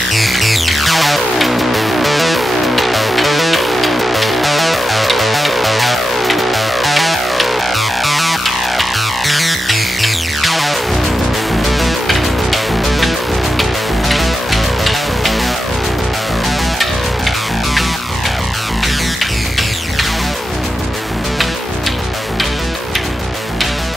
Hello.